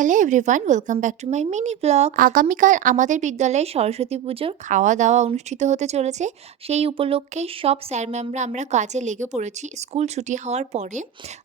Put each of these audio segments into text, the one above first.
Hello everyone welcome back to my mini blog আগামীকাল আমাদের বিদ্যালয়ে সরস্বতী পুজোর খাওয়া দাওয়া অনুষ্ঠিত হতে চলেছে। সেই উপলক্ষে সব স্যার ম্যামরা আমরা কাজে লেগে পড়েছি স্কুল ছুটি হওয়ার পরে।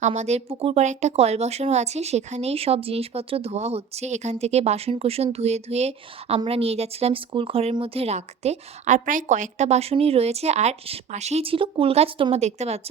আমাদের পুকুর পাড়ে একটা কল বসানো আছে, সেখানেই সব জিনিসপত্র ধোয়া হচ্ছে। এখান থেকে বাসন কোসন ধুয়ে ধুয়ে আমরা নিয়ে যাচ্ছিলাম স্কুল ঘরের মধ্যে রাখতে। আর প্রায় কয়েকটা বাসনই রয়েছে, আর পাশেই ছিল কুল গাছ, তোমরা দেখতে পাচ্ছ।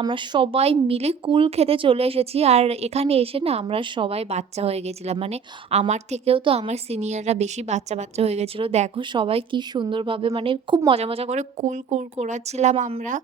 আমরা সবাই মিলে কুল খেতে চলে এসেছি, আর এখানে এসে না আমরা সবাই বাচ্চা হয়ে গেছিলাম মানে আমার থেকেও তো আমার সিনিয়ররা বেশি বাচ্চা বাচ্চা হয়ে গেছিল। দেখো সবাই কি সুন্দরভাবে মানে খুব মজা মজা করে কুল কুল করাচ্ছিলাম আমরা।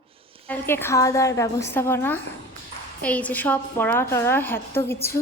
কালকে খাওয়া দাওয়ার ব্যবস্থাপনা, এই যে সব পড়া টড়া, এত কিছু,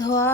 ধোয়া,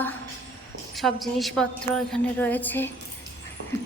সব জিনিসপত্র এখানে রয়েছে।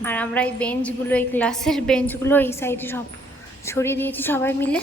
আর আমরা এই বেঞ্চগুলো এই ক্লাসের বেঞ্চগুলো এই সাইডে সব ছড়িয়ে দিয়েছি সবাই মিলে।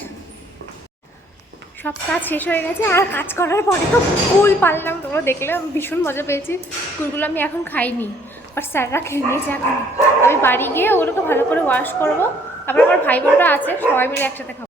সব কাজ শেষ হয়ে গেছে আর কাজ করার পরে তো কুল পারলাম তোমরা দেখলে, আমি ভীষণ মজা পেয়েছি। কুলগুলো আমি এখন খাইনি আর স্যাররা খেয়ে নিয়েছে এখন। আমি বাড়ি গিয়ে ওগুলোকে ভালো করে ওয়াশ করব। তারপর আমার ভাই বোনরা আছে, সবাই মিলে একসাথে খাব।